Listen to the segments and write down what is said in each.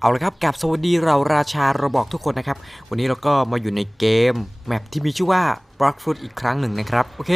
เอาละครับกับสวัสดีเราราชาระบอกทุกคนนะครับ วันนี้เราก็มาอยู่ในเกมแมปที่มีชื่อว่า b l o c k f o o t อีกครั้งหนึ่งนะครับ โอเค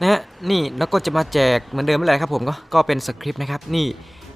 นะฮะนี่แล้วก็จะมาแจกเหมือนเดิมไม่แหละครับผมก็ก็เป็นสคริปต์นะครับ นี่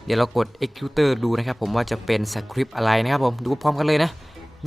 เดี๋ยวเรากด executor ดูนะครับ ผมว่าจะเป็นสคริปต์อะไรนะครับผมดูพร้อมกันเลยนะ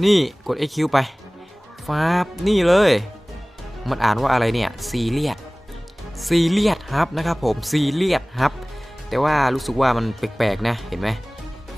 นี่กด execute ไปฟาบนี่เลย มันอ่านว่าอะไรเนี่ยซีเรียสซีเรียสครับนะครับผมซีเรียสครับแต่ว่ารู้สึกว่ามันแปลกๆนะเห็นไหม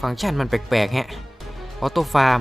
ฟังก์ชันมันแปลกๆฮะออโต้ฟาร์ม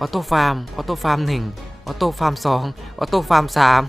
ออโต้ฟาร์มออโต้ฟาร์มหนึ่งออโต้ฟาร์มสองออโต้ฟาร์มสาม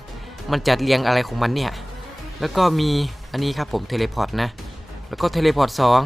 มันจัดเรียงอะไรของมันเนี่ย แล้วก็มีอันนี้ครับผมเทเลพอร์ตนะ แล้วก็เทเลพอร์ตสอง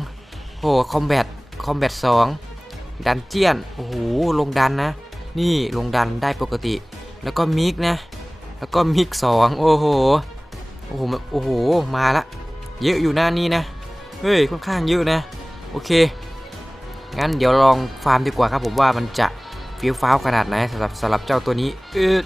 โอ้คอมแบทคอมแบทสองดันเจียน โอ้โห ลงดันนะ นี่ลงดันได้ปกติ แล้วก็มิกนะ แล้วก็มิกสองโอ้โห โอ้โหมันโอ้โห มาละ เยอะอยู่หน้านี้นะ เฮ้ย ค่อนข้างเยอะนะ โอเค งั้นเดี๋ยวลองฟาร์มดีกว่าครับผมว่ามันจะฟิวฟ้าวขนาดไหนสำหรับสำหรับเจ้าตัวนี้เออ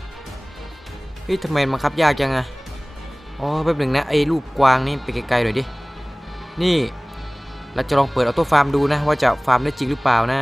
เฮ้ยทำไมมันคับยากจังอะอ๋อแป๊บหนึ่งนะไอ้รูปกวางนี่ไปไกลๆหน่อยดิ นี่เราจะลองเปิดออโต้ฟาร์มดูนะ ว่าจะฟาร์มได้จริงหรือเปล่านะ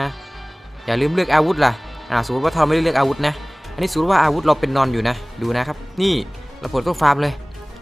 อย่าลืมเลือกอาวุธล่ะอ่าสมมติว่าเราไม่ได้เลือกอาวุธนะ อันนี้สมมติว่าอาวุธเราเป็นนอนอยู่นะ ดูนะครับ นี่เราเปิดออโต้ฟาร์มเลย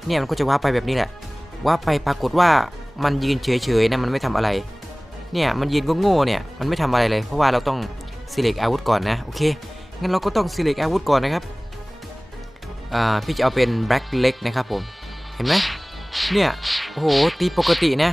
เนี่ยมันก็จะว้าไปแบบนี้แหละว่าไปปรากฏว่ามันยืนเฉยๆนะมันไม่ทำอะไร เนี่ยมันยืนก็โง่เนี่ยมันไม่ทำอะไรเลยเพราะว่าเราต้อง select อาวุธก่อนนะโอเคงั้นเราก็ต้อง select อาวุธก่อนนะครับอ่าพี่จะเอาเป็น black leg นะครับผมเห็นไหมเนี่ยโอ้โหตีปกตินะ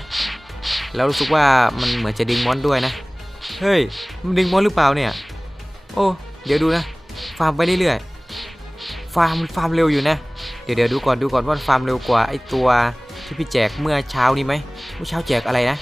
แล้วรู้สึกว่ามันเหมือนจะดึงมอนด้วยนะเฮ้ยมันดึงมอนหรือเปล่าเนี่ยโอ้เดี๋ยวดูนะฟาร์มไปเรื่อยๆฟาร์มฟาร์มเร็วอยู่นะเดี๋ยวเดี๋ยวดูก่อนดูก่อนว่าฟาร์มเร็วกว่าไอตัวที่พี่แจกเมื่อเช้านี้ไหมเมื่อเช้าแจกอะไรนะ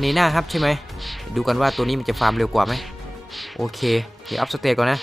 ในีน่าครับใช่ไหม ดูกันว่าตัวนี้มันจะฟาร์มเร็วกว่าไหม โอเค เดี๋ยวอัพสเตตก่อนนะ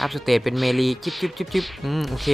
อัพสเตตเป็นเมลีจิบจิบจิบจิบอืมโอเค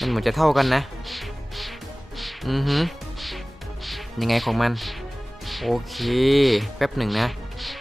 มันเหมือนจะเท่ากันนะ อือฮึยังไงของมัน โอเค แป๊บหนึ่งนะ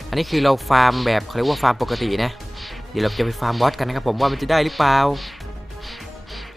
อันนี้คือเราฟาร์มแบบเขาเรียกว่าฟาร์มปกตินะ เดี๋ยวเราจะไปฟาร์มบอสกันนะครับผมว่ามันจะได้หรือเปล่า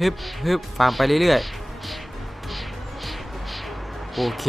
ฮึบฮึบฟาร์มไปเรื่อยๆ โอเค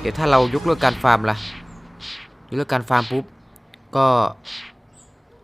เดี๋ยวถ้าเรายกเลิกการฟาร์มล่ะยกเลิกการฟาร์มปุ๊บก็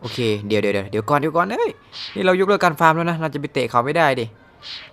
โอเคเดี๋ยวเดี๋ยวเดี๋ยวเดี๋ยวก่อนเดี๋ยวก่อนเฮ้ยนี่เรายกเลิกการฟาร์มแล้วนะเราจะไปเตะเขาไม่ได้ดิ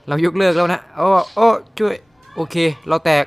เรายกเลิกแล้วนะโอ้โอ้ช่วยโอเค เราแตก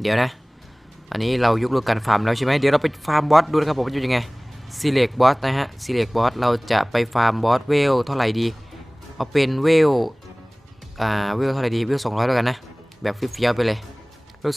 เดี๋ยวนะ อันนี้เรายกเลิกการฟาร์มแล้วใช่ไหมเดี๋ยวเราไปฟาร์มบอสดูนะครับผมว่าจะยังไง select boss นะฮะ select boss เราจะไปฟาร์มบอสเวลเท่าไหร่ดีเอาเป็นเวลอ่าเวลเท่าไหร่ดีเวล200แล้วกันนะแบบฟิเฟียไปเลย เวล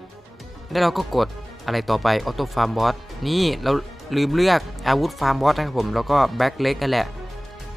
200แล้วเราก็กดอะไรต่อไปออโต้ฟาร์มบอสนี่เราลืมเลือกอาวุธฟาร์มบอสนะครับผมแล้วก็แบ็คเล็กนั่นแหละ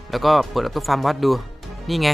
แล้วก็เปิดออโต้ฟาร์มบอสดู นี่ไง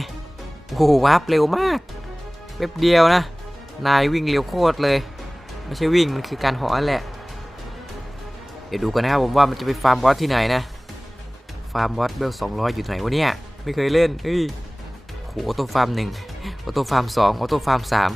โอ้โหวาร์ปเร็วมากเว็บเดียวนะ นายวิ่งเร็วโคตรเลย ไม่ใช่วิ่งมันคือการเหอนั่นแหละ เดี๋ยวดูกันนะครับผมว่ามันจะไปฟาร์มบอสที่ไหนนะฟาร์มบอสเบล200อยู่ไหนวะเนี่ยไม่เคยเล่นเฮ้ยโหออโต้ฟาร์มหนึ่งออโต้ฟาร์มสองออโต้ฟาร์มสาม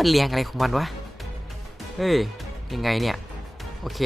มันเรียงอะไรของมันวะ เฮ้ย ยังไงเนี่ย โอเค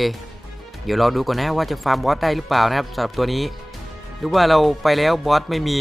เดี๋ยวเราดูก่อนนะว่าจะฟาร์มบอสได้หรือเปล่านะครับสำหรับตัวนี้ หรือว่าเราไปแล้วบอสไม่มี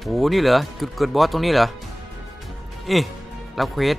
โหนี่เหรอ จุดเกิดบอสตรงนี้เหรอเอ๊ะรับเควส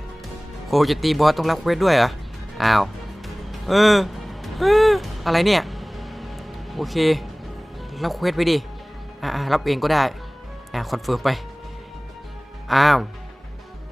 โคจะตีบอสต้องรับเควสด้วยเหรอ อ้าว เออเอออะไรเนี่ย โอเค รับเควสไปดิ อ่ารับเองก็ได้ อ่าคอนเฟิร์มไป อ้าว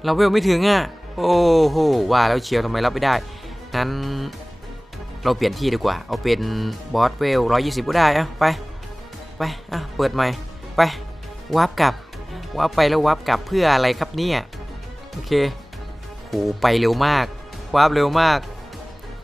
เราเวลไม่ถึงอะ โอ้โหว่าแล้วเชียวทำไมรับไม่ได้ นั้นเราเปลี่ยนที่ดีกว่า เอาเป็นบอสเวล120ก็ได้อะไปไปอะเปิดใหม่ไปวาร์ปกลับวาร์ปไปแล้ววาร์ปกลับเพื่ออะไรครับเนี่ยโอเคโหไปเร็วมากวาร์ปเร็วมาก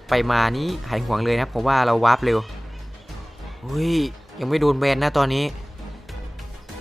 ไปมานี้หายห่วงเลยนะผมว่าเราวาร์ปเร็วอุ้ยยังไม่โดนแบนนะตอนนี้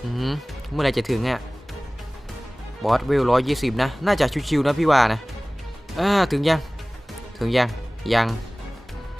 อืมเมื่อไรจะถึงอะ บอสเวลร้อยยี่สิบนะ น่าจะชิวๆนะพี่ว่านะอ่าถึงยัง ถึงยัง ยัง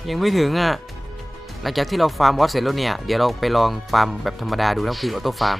ยังไม่ถึงอะ หลังจากที่เราฟาร์มบอสเสร็จแล้วเนี่ย เดี๋ยวเราไปลองฟาร์มแบบธรรมดาดูนะคือออโต้ฟาร์ม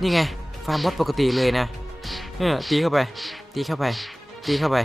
นี่ไง ฟาร์มบอสปกติเลยนะ เออตีเข้าไป ตีเข้าไป ตีเข้าไป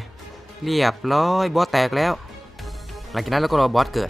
เรียบร้อยบอสแตกแล้ว หลังจากนั้นเราก็รอบอสเกิด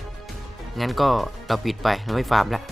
งั้นก็เราปิดไป เราไม่ฟาร์มล้ว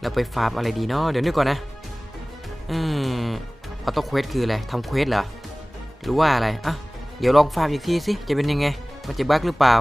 เราไปฟาร์มอะไรดีเนาะ เดี๋ยวนึกก่อนนะ อืม ออโต้เควสคืออะไรทำเควสเหรอ หรือว่าอะไร อะ เดี๋ยวลองฟาร์มอีกทีสิ จะเป็นยังไง มันจะบั๊กหรือเปล่า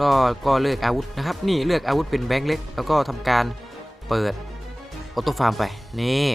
ก็ก็เลือกอาวุธนะครับ นี่เลือกอาวุธเป็นแบงค์เล็ก แล้วก็ทำการเปิดออโต้ฟาร์มไป นี่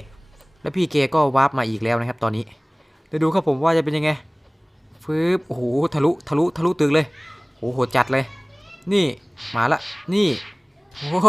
แล้วพี่เกก็วาร์ปมาอีกแล้วนะครับ ตอนนี้ เดี๋ยวดูครับผมว่าจะเป็นยังไงฟืบโอ้โห ทะลุ ทะลุ ทะลุตึกเลยโอ้โห จัดเลย นี่ มาละ นี่ โอ้โห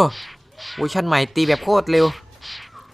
เวอร์ชันใหม่ตีแบบโคตรเร็ว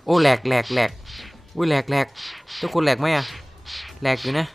โอ้แหลกแหลกแหลก อุ้ยแหลกแหลกทุกคนแหลกไหมอะแหลกอยู่นะ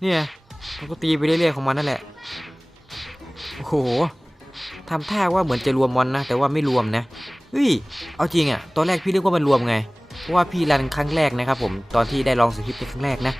เนี่ยมันก็ตีไปเรื่อยๆของมันนั่นแหละ โอ้โหทำท่าว่าเหมือนจะรวมมอนนะ แต่ว่าไม่รวมนะเฮ้ย เอาจริงอะตอนแรกพี่นึกว่ามันรวมไง เพราะว่าพี่รันครั้งแรกนะครับผมตอนที่ได้ลองสคริปต์เป็นครั้งแรกนะ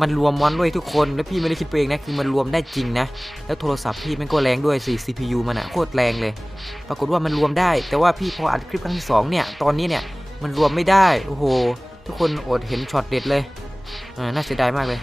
มันรวมมอนด้วยทุกคน แล้วพี่ไม่ได้คิดไปเองนะ คือมันรวมได้จริงนะ แล้วโทรศัพท์พี่มันก็แรงด้วยสิ CPU มันอะโคตรแรงเลย ปรากฏว่ามันรวมได้ แต่ว่าพี่พออัดคลิปครั้งที่สองเนี่ย ตอนนี้เนี่ย มันรวมไม่ได้ โอ้โห ทุกคนอดเห็นช็อตเด็ดเลยอ่าน่าเสียดายมากเลย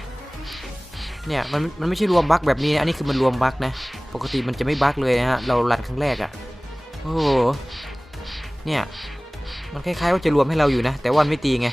เนี่ยมันมันไม่ใช่รวมบั๊กแบบนี้นะอันนี้คือมันรวมบั๊กนะ ปกติมันจะไม่บั๊กเลยนะฮะเรารันครั้งแรกอะ่ะโอ้โหเนี่ยมันคล้ายๆว่าจะรวมให้เราอยู่นะ แต่ว่ามันไม่ตีไง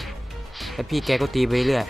แต่พี่แกก็ตีไปเรื่อย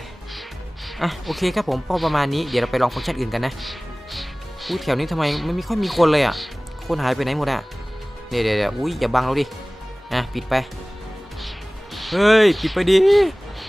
อะโอเคครับผมก็ประมาณนี้เดี๋ยวเราไปลองฟังก์ชันอื่นกันนะอู้แถวนี้ทำไมไมันไม่ค่อยมีคนเลยอะ่ะคนหายไปไหนหมดอะ่ะเดี๋ยวเดี๋ยวเดี๋ยวอุ้ยอย่าบังเราดิอะปิดไป เฮ้ยปิดไปดิ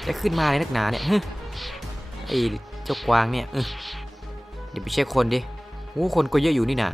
จะขึ้นมาเลยนักหนาเนี่ยไอ้เจ้ากวางเนี่ยเดี๋ยวไปเช็คคนดิโอ้คนก็เยอะอยู่นี่นา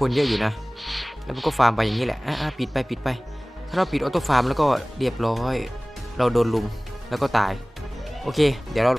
คนเยอะอยู่นะ แล้วมันก็ฟาร์มไปอย่างนี้แหละอะอะปิดไปปิดไป ถ้าเราปิดออโต้ฟาร์มแล้วก็เรียบร้อย เราโดนลุมแล้วก็ตาย โอเค เดี๋ยวเรา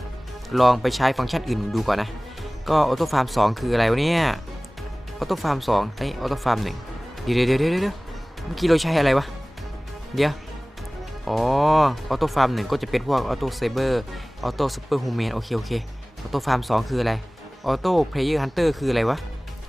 ลองไปใช้ฟังก์ชันอื่นดูก่อนนะ ก็ออโต้ฟาร์ม2คืออะไรวะเนี่ยออโต้ฟาร์ม2ไอออโต้ฟาร์มหนึ่งเดี๋ยวเดี๋ยวเดี๋ยวเดี๋ยวเมื่อกี้เราใช้อะไรวะ เดี๋ยว อ๋อออโต้ฟาร์มหนึ่งก็จะเป็นพวกออโต้เซเบอร์ออโต้ซูเปอร์ฮูแมนโอเคโอเคออโต้ฟาร์ม2คืออะไรออโต้เพลเยอร์ฮันเตอร์คืออะไรวะ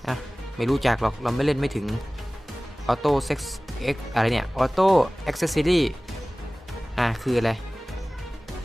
อะไม่รู้จักหรอกเราไม่เล่นไม่ถึงออโต้เซ็กซ์เอ็กอะไรเนี่ยออโต้อ็กเซสซอรี่อะคืออะไร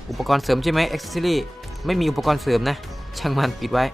อุปกรณ์เสริมใช่ไหมอ็กเซสซอรี่ไม่มีอุปกรณ์เสริมนะ ช่างมันปิดไว้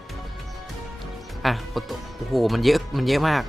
อะออโต้โอ้โหมันเยอะมันเยอะมาก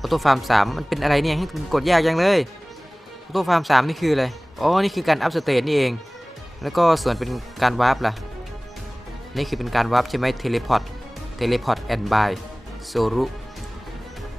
ออโต้ฟาร์ม3มันเป็นอะไรเนี่ยให้มันกดยากจังเลยออโต้ฟาร์ม3นี่คืออะไร อ๋อ นี่คือการอัพสเตทนี่เอง แล้วก็ส่วนเป็นการวาร์ปล่ะ นี่คือเป็นการวาร์ปใช่ไหมเทเลพอร์ต เทเลพอร์ตแอนด์บายโซรุ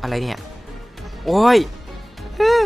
อะไรเนี่ย โอ้ยเฮ้ย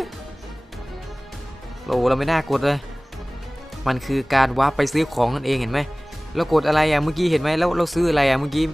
โลเราไม่น่ากดเลย มันคือการวาร์ปไปซื้อของนั่นเองเห็นไหมเรากดอะไรอะเมื่อกี้เห็นไหมแล้วเราซื้ออะไรอะเมื่อกี้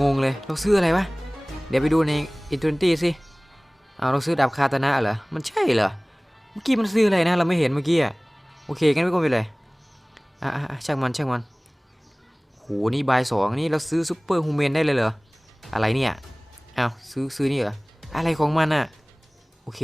งงเลย เราซื้ออะไรวะ เดี๋ยวไปดูในอินท n ตี้สิ เอาเราซื้อดาบคาตานะเหรอ มันใช่เหรอ เมื่อกี้มันซื้ออะไรนะเราไม่เห็นเมื่อกี้อะโอเคงั้นไม่ก็ไปเลยอะช่างมันช่างมันโหนี่บายสองนี่เราซื้อซูเปอร์ฮูแมนได้เลยเหรออะไรเนี่ยเอาซื้อซื้อนี่เหรออะไรของมันอะโอเค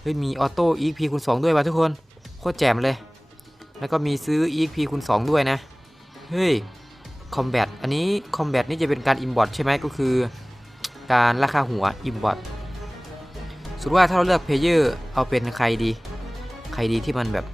เฮ้ยมีออโต้อีพีคูณ2ด้วยว่ะทุกคนโคตรแจ่มเลย แล้วก็มีซื้อ EXP คูณ2ด้วยนะเฮ้ยคอมแบทอันนี้คอมแบทนี่จะเป็นการอิมบอร์ตใช่ไหมก็คือ การราคาหัวอิมบอร์ ตสุดว่าถ้าเราเลือกเพลเยอร์เอาเป็นใครดี ใครดีที่มันแบบ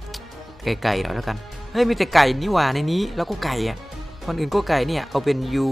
ไก่ๆหน่อยแล้วกัน เฮ้ยมีแต่ไก่นี่หว่าในนี้แล้วก็ไก่อะคนอื่นก็ไก่เนี่ยเอาเป็น U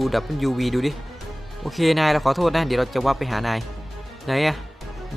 W V ดูดิ โอเคนายเราขอโทษนะ เดี๋ยวเราจะว่าไปหานายไหนอะ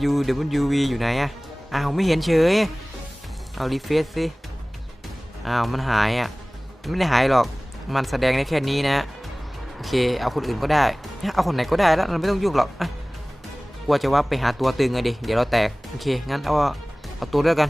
U W V อยู่ไหนอะอ้าวไม่เห็นเฉย เอารีเฟซสิ อ้าวมันหายอะไม่ได้หายหรอกมันแสดงได้แค่นี้นะ โอเค เอาคนอื่นก็ได้ เอาคนไหนก็ได้แล้วเราไม่ต้องยุ่งหรอกอะ กลัวจะว่าไปหาตัวตึงอะดิเดี๋ยวเราแตกโอเคงั้นเอาเอาตัวเลือกกัน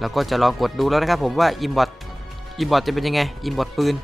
เราก็จะลองกดดูแล้วนะครับผมว่าอิมบอ t อิมบอ t จะเป็นยังไงอิมบอ t ปืน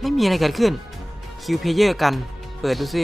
ไม่มีอะไรเกิดขึ้นคิวเพเยอร์กันเปิดดูสิ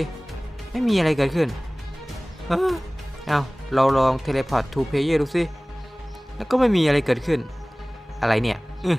ไม่มีอะไรเกิดขึ้นเอ้าเราลองเทเลพอร์ตทูเพเยอร์ดูสิแล้วก็ไม่มีอะไรเกิดขึ้น อะไรเนี่ยออ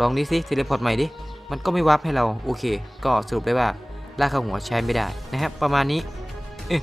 ลองดิสิเทเลพอร์ตใหม่ดิมันก็ไม่วับให้เราโอเค ก็สรุปได้ว่าลากเข้าหัวใช้ไม่ได้นะครับ ประมาณนี้ เออ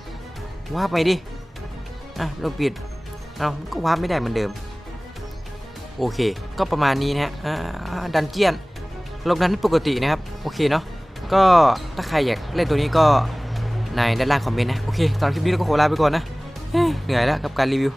วาบไปดิ อะ เราปิด เอาก็วาบไม่ได้เหมือนเดิม โอเค ก็ประมาณนี้นะฮะดันเจียนลงดันปกตินะครับ โอเคเนาะ ก็ถ้าใครอยากเล่นตัวนี้ก็ในด้านล่างคอมเมนต์นะ โอเค ตอนรับคลิปนี้เราก็ขอลาไปก่อนนะ เหนื่อยแล้วกับการรีวิว